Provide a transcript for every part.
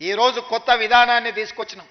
ఈరోజు కొత్త విధానాన్ని తీసుకొచ్చినాం.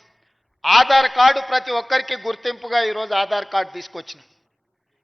ఆధార్ కార్డు ప్రతి ఒక్కరికి గుర్తింపుగా ఈరోజు ఆధార్ కార్డు తీసుకొచ్చినాం.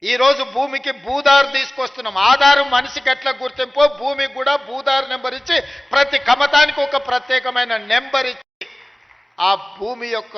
ఈరోజు భూమికి భూదారు తీసుకొస్తున్నాం. ఆధారం మనిషికి ఎట్లా గుర్తింపో భూమికి కూడా భూదారు నెంబర్ ఇచ్చి ప్రతి కమతానికి ఒక ప్రత్యేకమైన నెంబర్ ఇచ్చి ఆ భూమి యొక్క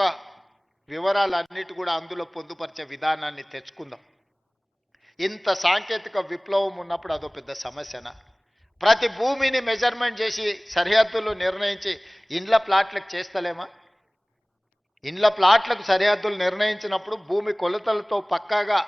వివరాలన్నిటి కూడా అందులో పొందుపరిచే విధానాన్ని తెచ్చుకుందాం. ఇంత సాంకేతిక విప్లవం ఉన్నప్పుడు అదో పెద్ద సమస్యనా? ప్రతి భూమిని మెజర్మెంట్ చేసి సరిహద్దులు నిర్ణయించి ఇండ్ల ప్లాట్లకు చేస్తలేమా? ఇండ్ల ప్లాట్లకు సరిహద్దులు నిర్ణయించినప్పుడు భూమి కొలతలతో పక్కాగా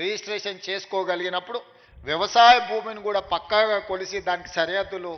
రిజిస్ట్రేషన్ చేసుకోగలిగినప్పుడు వ్యవసాయ భూమిని కూడా పక్కాగా కొలిసి దానికి సరిహద్దులు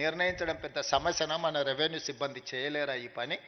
నిర్ణయించడం పెద్ద సమస్యన? మన రెవెన్యూ సిబ్బంది చేయలేరా ఈ పని?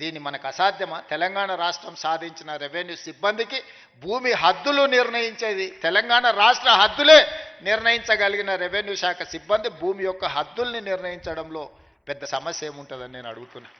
దీన్ని మనకు అసాధ్యమా? తెలంగాణ రాష్ట్రం సాధించిన రెవెన్యూ సిబ్బందికి భూమి హద్దులు నిర్ణయించేది తెలంగాణ రాష్ట్ర హద్దులే. నిర్ణయించగలిగిన రెవెన్యూ శాఖ సిబ్బంది భూమి యొక్క హద్దుల్ని నిర్ణయించడంలో పెద్ద సమస్య ఏముంటుందని నేను అడుగుతున్నా.